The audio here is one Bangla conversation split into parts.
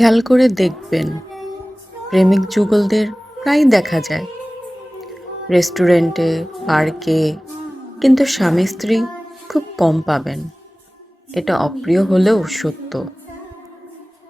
খেয়াল করে দেখবেন, প্রেমিক যুগলদের প্রায় দেখা যায়। রেস্টুরেন্টে, পার্কে, কিন্তু স্বামী, স্ত্রী খুব কম পাবেন। এটা অপ্রিয় হলেও সত্য।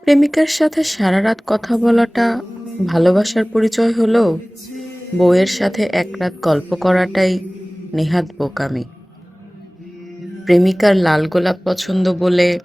প্রেমিকার সাথে সারা রাত কথা বলাটা, ভালোবাসার পরিচয় হলেও বউয়ের সাথে এক রাত গল্প করাটাই নেহাত বোকামি। প্রেমিকার লাল গোলাপ পছন্দ বলে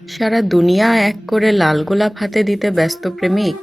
সারা দুনিয়া এক করে লাল গোলাপ হাতে দিতে ব্যস্ত প্রেমিক।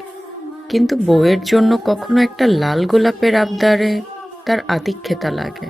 কিন্তু বউয়ের জন্য কখনো একটা লাল গোলাপের আবদারে তার আতিক্ষেতা লাগে।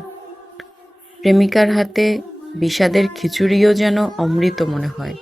প্রেমিকার হাতে বিষাদের খিচুড়িও যেন অমৃত মনে হয়।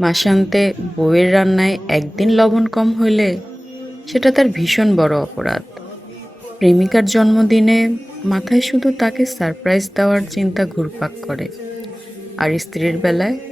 মাসান্তে বউয়ের রান্নায় একদিন লবণ কম হইলে সেটা তার ভীষণ বড় অপরাধ। প্রেমিকার জন্মদিনে মাথায় শুধু তাকে সারপ্রাইজ দেওয়ার চিন্তা ঘুরপাক করে। আর স্ত্রীর বেলায়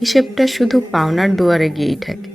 হিসেবটা শুধু পাওনার দুয়ারে গিয়েই থাকে।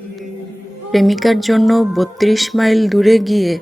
প্রেমিকার জন্য বত্রিশ মাইল দূরে গিয়ে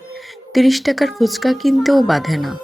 তিরিশ টাকার ফুচকা কিনতেও বাধে না।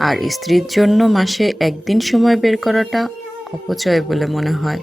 আর স্ত্রীর জন্য মাসে একদিন সময় বের করাটা অপচয় বলে মনে হয়।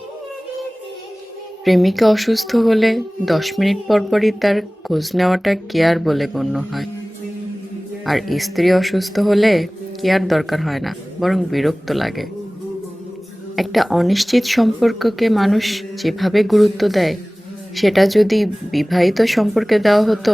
প্রেমিকা অসুস্থ হলে দশ মিনিট পর পরই তার খোঁজ নেওয়াটা কেয়ার বলে গণ্য হয়। আর স্ত্রী অসুস্থ হলে কেয়ার দরকার হয় না, বরং বিরক্ত লাগে। একটা অনিশ্চিত সম্পর্ককে মানুষ যেভাবে গুরুত্ব দেয়, সেটা যদি বিবাহিত সম্পর্কে দেওয়া হতো,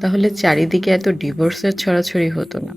তাহলে চারিদিকে এত ডিভোর্সের ছড়াছড়ি হতো না।